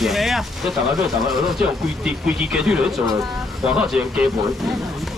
一个啊，这大概买大概学到这种规规规支鸡腿落去做的，外口一个鸡皮，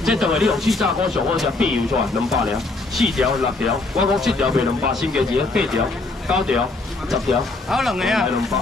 这等下你用四炸锅上好食变油出来两百尔，四条六条，我讲七条卖两百，新鸡子八条九条十条，好两个啊，两百。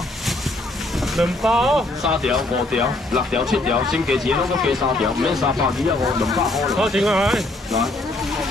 两包，三条、五条、六条、七条，先加钱，拢搁加三条，免三百二啊，五两百块了。好，请来。来，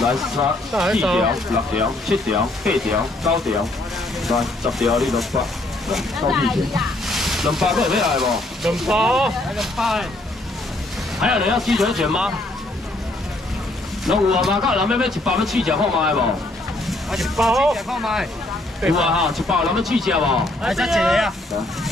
来三、四条、六条、七条、八条、九条，来十条你两百，到几钱？两百块要来无？两包，两百。还有人要鸡腿卷吗？拢有啊，马卡人要要一百要试食看卖无？一包，看卖。有啊哈，一百人要试食无？来再一个啊。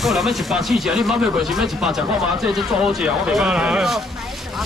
个人要一百试食，你买过是要一百食看卖，这这做好食，我袂讲。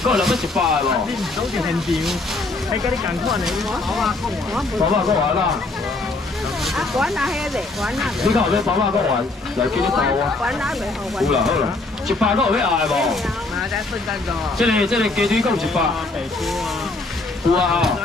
个人要一百的无？拢是现场，还跟你同款的，宝马讲完啦。啊，管哪迄个，管哪个？你看后尾宝马讲完，来叫你倒我。管哪未好管？有啦好啦，一百个有要爱无？嘛在分担中啊。这个这个鸡腿讲一百。有啊吼。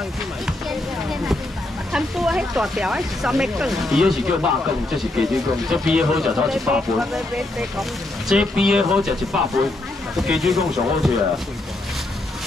很多迄大条，迄是啥物梗？伊迄是叫肉羹，这是鸡腿羹，这比个好食才一百倍。这比个好食一百倍，这鸡腿羹上好食啊！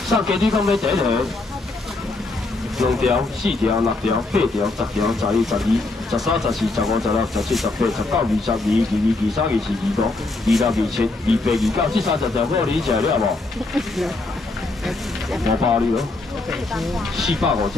上鸡腿羹要第一盒，两条、四条、六条、八条、十条、十二、十二、十三、十四、十五、十六、十七、十八、十九、二十、二一、二二、二三、二四、二五、二六、二七、二八、二九，这三十条够你食了无？五百你咯，四百五十。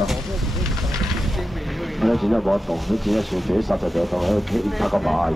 你真正无动，你真正想做三十条动，迄伊拍个麻的，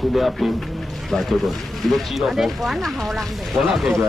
你了边来叫做，你个肌肉薄，管哪好人的？我那可以个，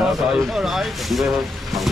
你要放个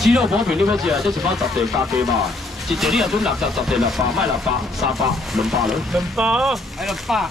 肌肉薄片，你要食，这一包十块加鸡嘛，一条你也准六十，十块六百，卖六百，三百，两百了。两包，还两百。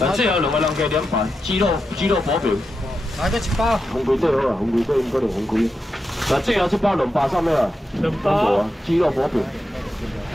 来，最后两个人加两盘鸡肉鸡肉薄片。来个一包。红龟最好啊，红龟最应该用红龟。来，最后这包两百上面啊，两包，鸡肉薄片。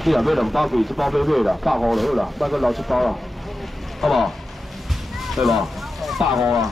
你若买两包贵，一包买买啦，百五就好啦，买个留一包啦，好不好？对吧？百五啦，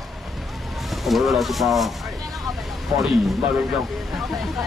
我买个留一包啊。看你卖免讲，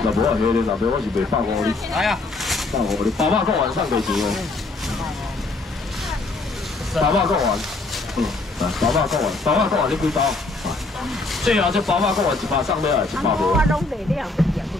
若无啊，迄个若无我是卖百五你。来啊！百五你，包百个完上给钱哦。包百够完，嗯，来，包百够完，八百够完你几包？最后这八百够完一包上尾啊，一包无。我拢袂了。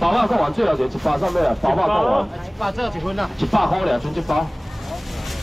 包百个完最后就一包上尾啊，包百个完。把这一分啦。一百块俩，存一包。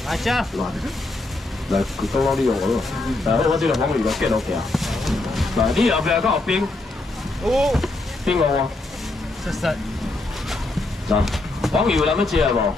来吃。来，刚刚你用我咯。来，我这个黄鱼就结落去啊。来，你后边有冰？有。冰有啊。实实。来，黄鱼有人要吃无？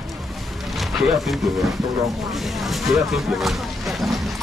鸡啊冰冰的，刚刚。鸡啊冰冰的。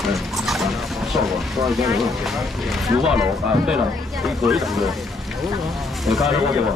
嗯，爽无？爽一点无？牛肉卤啊，对了，你过一档的。你看那我给无？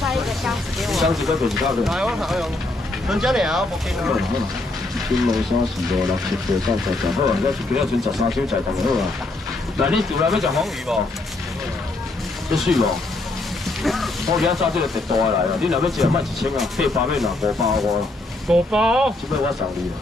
塞一个箱子给我。箱子都给你搞的。来，我好用。两只了，无见了。金毛三四五六七八十十好啊！我今日存十三箱菜同好啊。那，你厝内要食黄鱼无？要水无？我今仔早这个特大来了，你若要食，卖一千啊，八百面啊，五百我。五包。这摆我送你啊。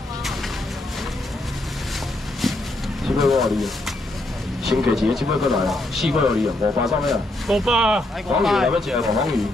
这摆我你。先给钱，这摆过来啊，四块你啊，五百上面啊。五百。黄鱼若要食无？黄鱼。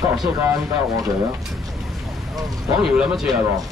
到色卡应该换过啊。黄鱼若要食无？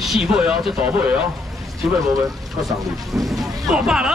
四尾哦，这大尾哦，这尾无尾，我送你。五百人。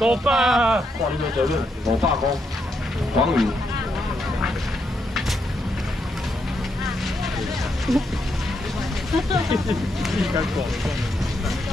五百。看你要多少？五百块。黄鱼。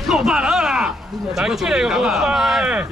够八了啦！来这个五百。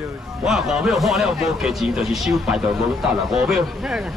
我五秒花了无价钱，就是收排队无等啦。五秒。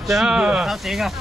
对啊。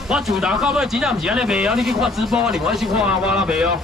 我自头到尾真正唔是安尼卖哦，你去看直播，另外去看我啦卖哦。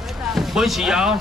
买饲啊，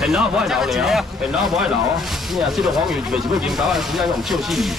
现老不爱老了，现老不爱老哦。你啊，这个黄鱼卖一尾金高啊，真正用救死鱼。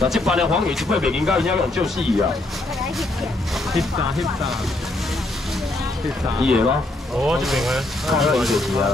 那这班的黄鱼一尾卖金高，真正用救死鱼啊。翕啥翕啥？翕啥？伊会吗？哦，这边个。看到伊就钱啊，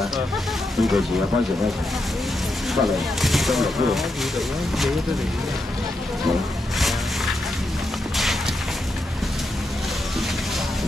伊就钱啊，反正那个，算了，算了，不。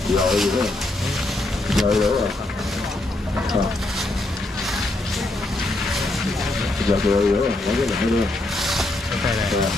有有有有啊，啊，有有有，我这里还有，对啊。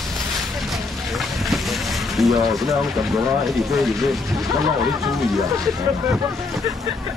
伊哦，怎样感觉啊？一里边一里边，刚刚我咧注意啊。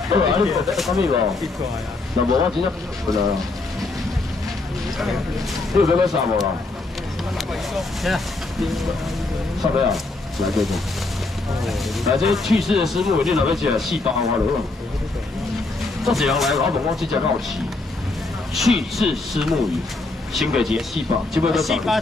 好啊，你讲咩无？那无我真正不啦。你有要要杀无啦？杀不了，来这个。来这去世的师母，你若要食四百我落。这一人来，我问我这只敢有饲？去世石目鱼，先价钱四百，这尾都四啊！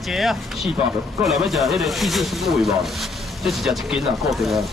四百个，过来要食迄个去世石目鱼无？这是只一斤啊，固定啊。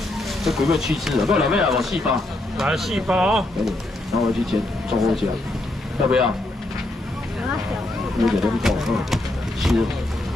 这几尾去世啊？过来要来无四百？来四包，给你，拿回去煎，做好食。要不要？你就点做，嗯，是，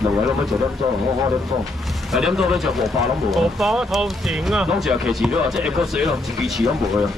两个拢要食点做，我我点做。来点做要食五百拢无五啊？包头顶啊！拢食客气了，这 X 了，一支翅拢无啊。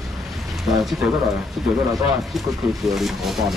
来，这条过来，这条过来，多啊，这个客气你五百呢，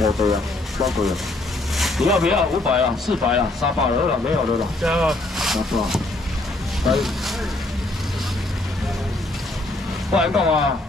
无对啊，包对啊。你要不要？五百啊，四百啊，三百了啦，没有了啦，这样三百。来，我来讲啊。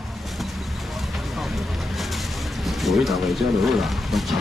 我一堂来这就好啦，我操！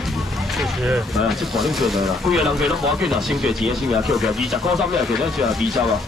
谢谢。来啊，这盘恁叫来啦，规个人价拢无要紧啦，先给钱的先啊，扣扣二十块三尾啊，其实只二十啊。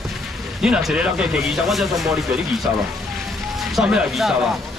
你若一个人价扣二十，我这全部你给你二十啊，三尾啊二十啊，这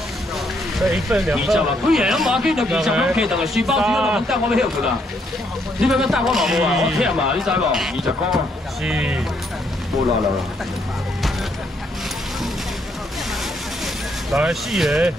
二十啊，，规个人无要紧，就二十拢扣等个书包只要两等我要休困啦。你要要等我嘛无啊，我忝啊，你知无？二十块啊，是无啦啦啦。来四个，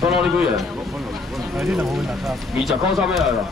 刚刚你几个？哎，呢度冇大家。二十块三尾啊啦。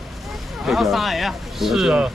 扣起来嚟啊！是啊，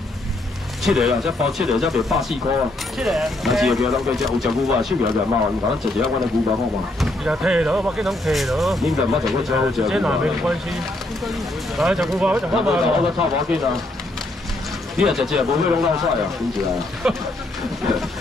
七个啦，这包七个，这卖百四块啊。七个啊！那一个叫人家食有食牛肉，手起来就骂，你讲食一下我的牛肉看看。伊来退了，我给人退了，恁干嘛就我最好食？这哪没有关系？来讲古巴，我讲我无古巴了，我都靠无要紧啊。你若食食无血拢老晒啊，真正啊。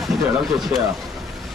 你若人叫吃啊，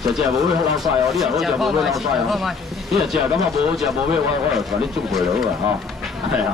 食食无血好老晒哦，你若好食无血老晒哦。你若食感觉无好食无血，我我就甲你种回就好啦吼。系啊。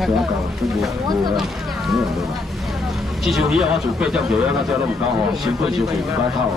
不要讲了，真无无啦，没有没有。这 show 鱼啊，我做八点几啊，那只都唔敢吼，成本收费唔敢扣啊，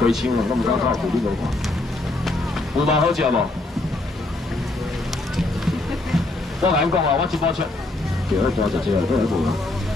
几千啊，我唔敢扣，付你两块。有肉好食无？我甲你讲啊，我一包车，叫你多食食，都无啊，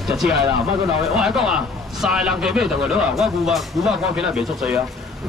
食起来啦，莫搁留的。我甲你讲啊，三个人加买两个了啊，我牛肉牛肉我今仔卖足济啊，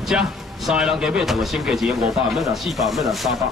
食三个人加买两个，先加钱五百，免啦四百，免啦三百。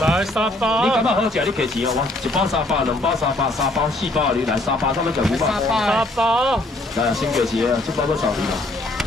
来三包你感，觉好食，你给钱哦，我一包三百，两包三百，三包四包，你来三包，他们食五百。沙包，来先价钱啊，这包要少你啦，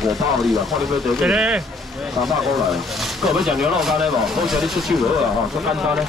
五百互你啦，看你要多少。给你，三百块来，搁有要食牛肉干的无？好食你出手就好啊吼，足简单咧。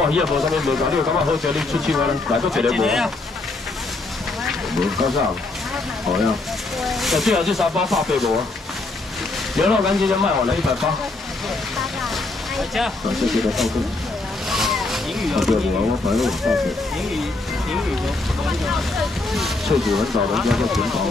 哇，伊也无啥物无干，你有感觉好食你出手啊？来搁一个无？无够啥？好呀。那最后这三包百八无啊？牛肉干今天卖完了一百八。这样，啊，谢谢的道歉。啊，对，我我反正我道歉。翠竹很少人家做全包，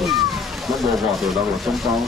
我无话就人我中包。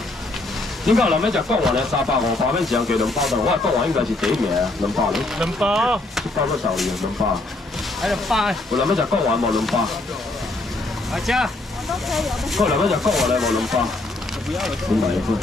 你讲人要食讲完的三百五百，免一人加两包的，我讲完应该是第一名啊，两百了，两包，一包都少了，两包。喺度包，有人要食讲完无两包，阿姐，有人要食讲完的无两百。你买一份。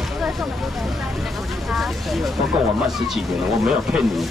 我讲完卖十几年了，我没有骗你，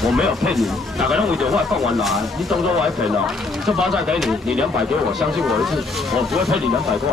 我没有骗你，哪个人为着我放完来，你当作我还骗了，这包再给你，你两百给我，相信我一次，我不会骗你两百块。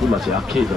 你嘛是阿 K 的，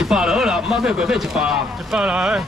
一百就好啦，唔好买过买一百啊，一百来，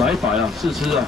买一百啊，试吃啊，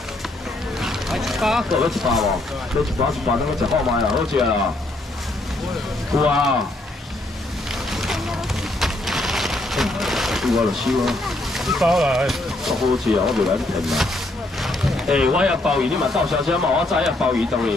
买一包，够要一百无？买一百一百，等我食好卖啦，好食啦。有啊。有啊，就收啊。一包来，我好食啊，我袂来你骗啦。诶、我要鲍鱼，你嘛到小车嘛，我知影鲍鱼当然。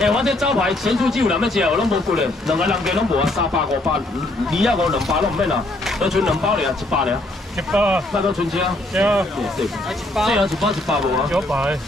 诶、我这招牌咸酥鸡有人要食，有拢无骨咧，两个人价拢无啊，三百五百，二啊五两百拢唔免啦，要剩两包尔，一百尔，一包，莫搁剩车。对，买一包最，后一包一百无啊，九百，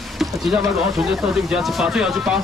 真正莫搁我剩这倒定车，一百最后一包，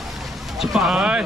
一百来块。，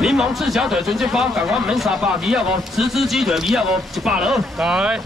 柠檬赤小腿剩一包，赶快唔免三百，二啊五，十只鸡腿二啊五，一百了。来，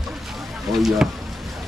可以啊。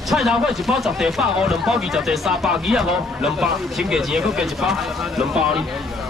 菜头粿一包十块百五，两包二十块三百二啊五，两百，先价钱搁加一包，两包哩。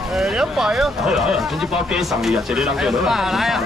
誒兩百啊，好啦好啦，剩一包加送你啊，一个人叫落来来啊。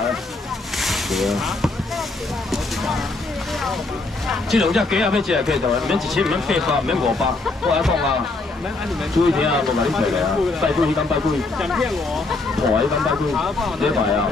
对啊。这两只鸡啊，要食可以同，免一千，免八百，免五百。我来讲啊，注意听啊，无甲你骗的啊，拜鬼时间拜鬼。想骗我？破啊！你敢摆几礼拜啊？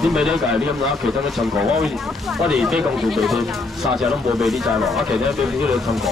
你袂理解，你敢知影摕当个仓库？我为我伫马公厝卖车，三只拢无卖，你知无？我摕当变迄个仓库，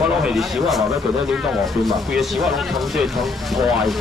我拢下伫收啊嘛，要摕当冷冻五斤嘛，规个收啊拢通这通破的，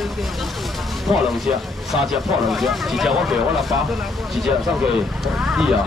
破两只，三只破两只，一只我卖我六百，一只送给你啊，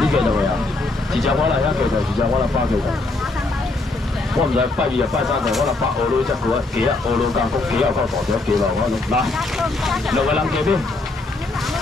你给到未啊？一只我来遐给到，一只我六百给到。我唔知拜二啊拜三就我来八二路只股啊，鸡啊二路加工，鸡啊靠大条鸡啦，我来两个人加边。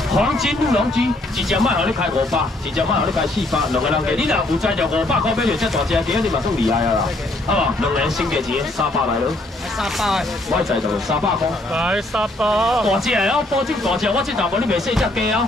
黄金乌龙鸡，一只卖互你开五百，一只卖互你开四百，两个人加，你若有在就五百块买着这大只鸡，你嘛算厉害啊啦，好无？两个人先加钱，三百来咯。沙包，我在就三百块，来三包，大只的哦，保证大只，我这头我你卖细只鸡哦，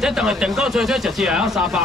这等下订购做做一只的哦三百。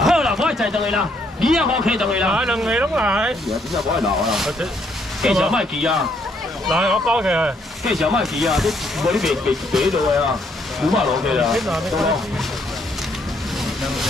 好啦，我在等下啦，你啊我客等下啦。来。两个拢来，真正我老啊，或者继续卖鸡啊。来我包起来，计小卖旗啊，你无你卖卖卖落的啊，五百落去啦。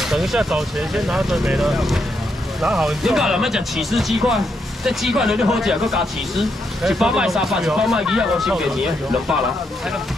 等一下找钱先拿准备了，拿好你讲人要食起司鸡块，这鸡块你好食，佮加起司，一包卖三百，一包卖二啊，我先给钱，两百啦。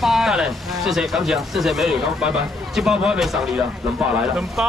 再来，谢谢，感谢，谢谢美女，讲拜拜。这包我还没送你啦，两百来了。两百，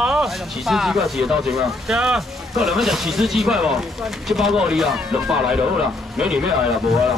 起司鸡块是会到钱啊？加个人要食起司鸡块无？这包我你啊，两百来就好啦。美女要来啦，无爱啦。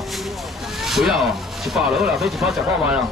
不要哦，一百就好啦，买一包食看卖啦。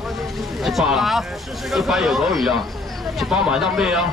一百啦，一百也可以啦，一包买当买啊。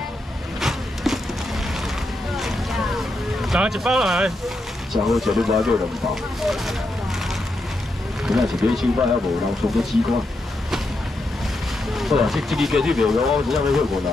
拿一包来，真好食，你无爱买两包。今仔是买手块还无人剩个鸡块。好啦，这这支鸡腿卖我真正要休困啦。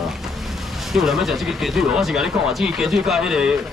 你有人要食这个鸡腿无？我是甲你讲啊，这个鸡腿甲迄个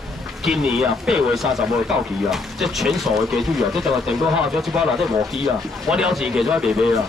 今年啊八月三十号到期啊，这全熟的鸡腿啊，这等下订购好，这这包内底无鸡啊，我了钱鸡腿卖卖啊，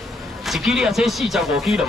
一支你啊这四十五支两。